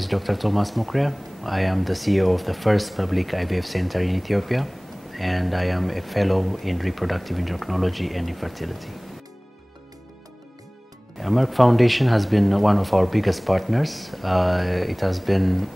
Is Dr. Thomas Mekuria. I am the CEO of the first public IVF center in Ethiopia, and I am a fellow in reproductive endocrinology and infertility. Merck Foundation has been one of our biggest partners. Uh, it has been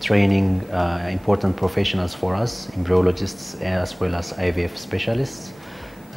training uh, important professionals for us, embryologists as well as IVF specialists.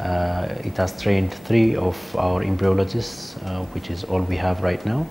Uh, it has trained three of our embryologists, uh, which is all we have right now.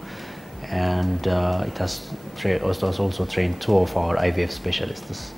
And uh, it has, it has also trained two of our IVF specialists.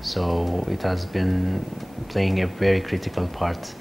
So it has been playing a very critical part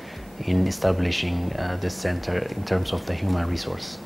in establishing uh, this center in terms of the human resource.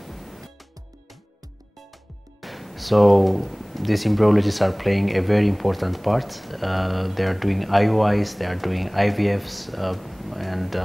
So these embryologists are playing a very important part. Uh, they are doing IUIs, they are doing IVFs, uh, and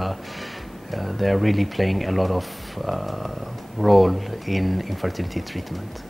uh, they are really playing a lot of uh, role in infertility treatment.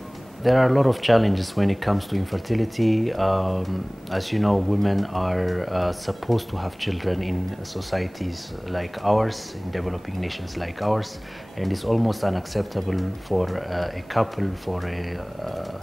There are a lot of challenges when it comes to infertility. Um, as you know, women are uh, supposed to have children in societies like ours, in developing nations like ours, and it's almost unacceptable for uh, a couple, for a, uh,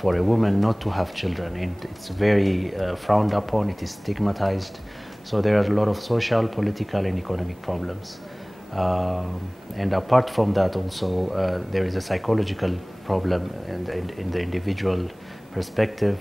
for a woman not to have children, and it's very uh, frowned upon, it is stigmatized. So there are a lot of social, political, and economic problems. Um, and apart from that also uh, there is a psychological problem in the, in the individual perspective.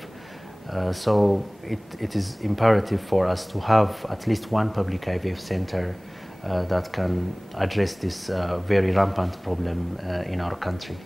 Uh, so it, it is imperative for us to have at least one public IVF center uh, that can address this uh, very rampant problem uh, in our country.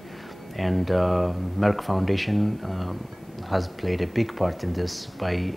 And uh, Merck Foundation um, has played a big part in this by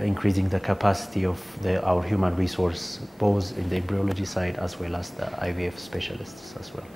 increasing the capacity of the, our human resource, both in the embryology side as well as the IVF specialists as well.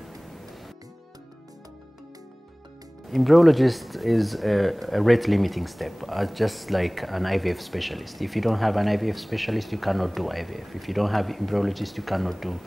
Embryologist is a, a rate limiting step, uh, just like an IVF specialist. If you don't have an IVF specialist, you cannot do IVF. If you don't have embryologist, you cannot do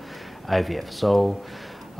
IVF. So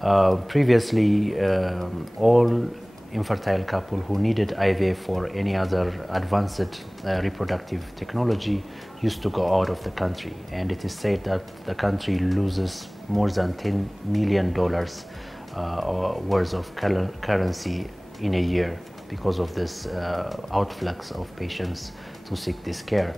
uh, previously, um, all infertile couple who needed IVF for any other advanced uh, reproductive technology used to go out of the country. And it is said that the country loses more than $10 million uh, worth of currency in a year because of this uh, outflux of patients to seek this care.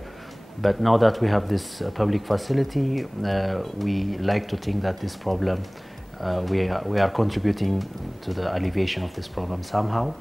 But now that we have this uh, public facility, uh, we like to think that this problem uh, we, are, we are contributing to the alleviation of this problem somehow.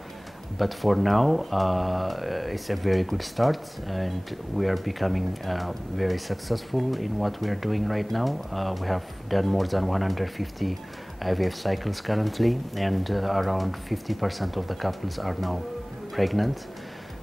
But for now, uh, it's a very good start and we are becoming uh, very successful in what we are doing right now. Uh, we have done more than 150 IVF cycles currently and uh, around 50% of the couples are now pregnant.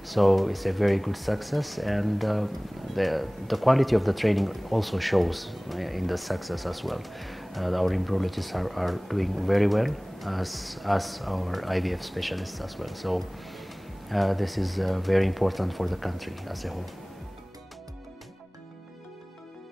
So it's a very good success and uh, the, the quality of the training also shows in the success as well. Uh, our embryologists are, are doing very well as, as our IVF specialists as well. So uh, this is uh, very important for the country as a whole.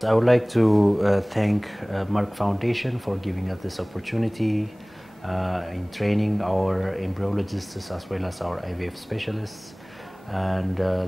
I would like to uh, thank uh, Merck Foundation for giving us this opportunity uh, in training our embryologists as well as our IVF specialists and uh,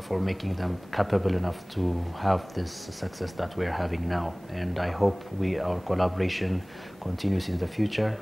for making them capable enough to have this success that we're having now. And I hope we, our collaboration continues in the future.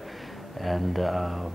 And uh,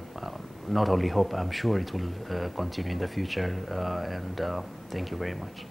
not only hope, I'm sure it will uh, continue in the future. Uh, and uh, thank you very much.